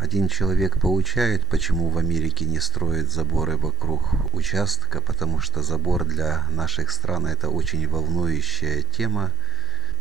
Один человек поучает, почему в Америке не строят заборы вокруг участка, потому что забор для наших стран это очень волнующая тема,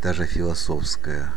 даже философская.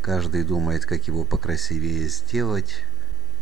Каждый думает, как его покрасивее сделать,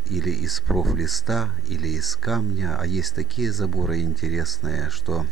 или из профлиста, или из камня, а есть такие заборы интересные, что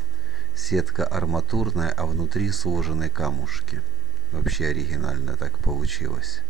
сетка арматурная, а внутри сложены камушки. Вообще оригинально так получилось.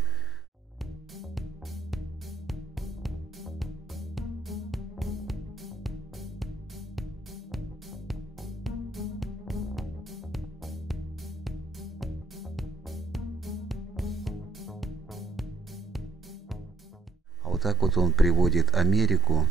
Вот так вот он приводит Америку,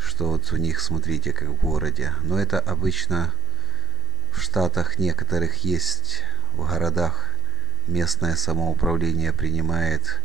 что вот у них, смотрите, как в городе. Но это обычно в штатах некоторых есть, в городах местное самоуправление принимает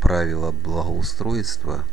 правила благоустройства,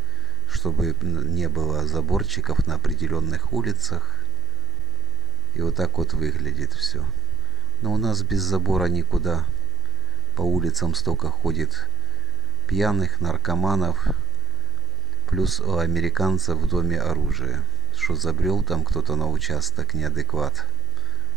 чтобы не было заборчиков на определенных улицах. И вот так вот выглядит все. Но у нас без забора никуда. По улицам столько ходит пьяных, наркоманов, плюс у американцев в доме оружие. Что забрел там кто-то на участок неадекват,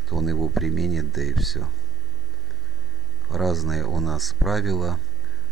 то он его применит, да и все. Разные у нас правила,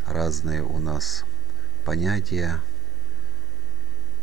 разные у нас понятия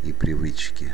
и привычки.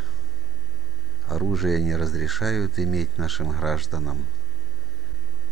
Оружие не разрешают иметь нашим гражданам,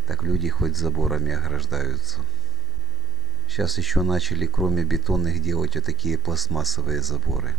так люди хоть заборами ограждаются. Сейчас еще начали, кроме бетонных, делать вот такие пластмассовые заборы,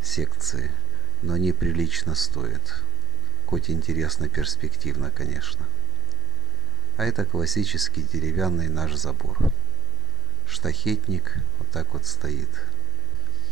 секции. Но они прилично стоят. Хоть интересно, перспективно, конечно. А это классический деревянный наш забор. Штахетник вот так вот стоит.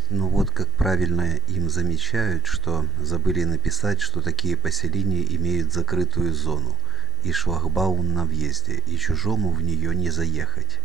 Ну вот как правильно им замечают, что забыли написать, что такие поселения имеют закрытую зону и шлагбаум на въезде, и чужому в нее не заехать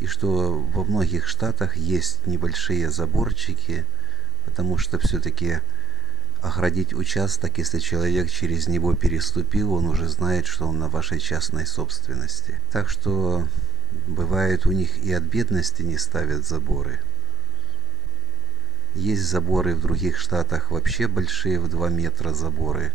и что во многих штатах есть небольшие заборчики, потому что все-таки оградить участок, если человек через него переступил, он уже знает, что он на вашей частной собственности. Так что бывает у них и от бедности не ставят заборы. Есть заборы в других штатах вообще большие, в 2 метра заборы.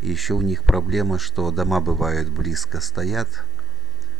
И еще у них проблема, что дома бывают близко стоят,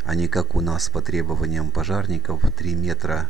а не как у нас по требованиям пожарников 3 метра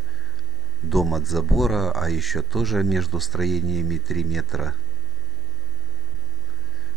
дом от забора, а еще тоже между строениями 3 метра.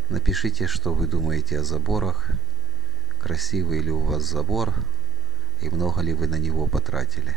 Напишите, что вы думаете о заборах, красивый ли у вас забор и много ли вы на него потратили.